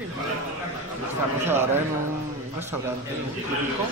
Estamos ahora en un restaurante típico.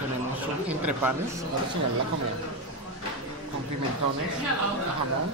Tenemos un entrepanes, original de la comida. Con pimentones, jamón,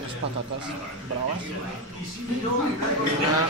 las patatas bravas. y Una,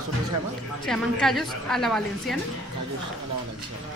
¿Eso qué se llama? Se llaman callos a la valenciana. Callos a la valenciana.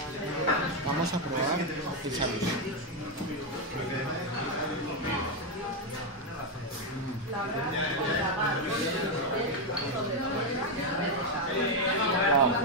Vamos a probar y salud.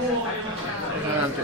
Adelante.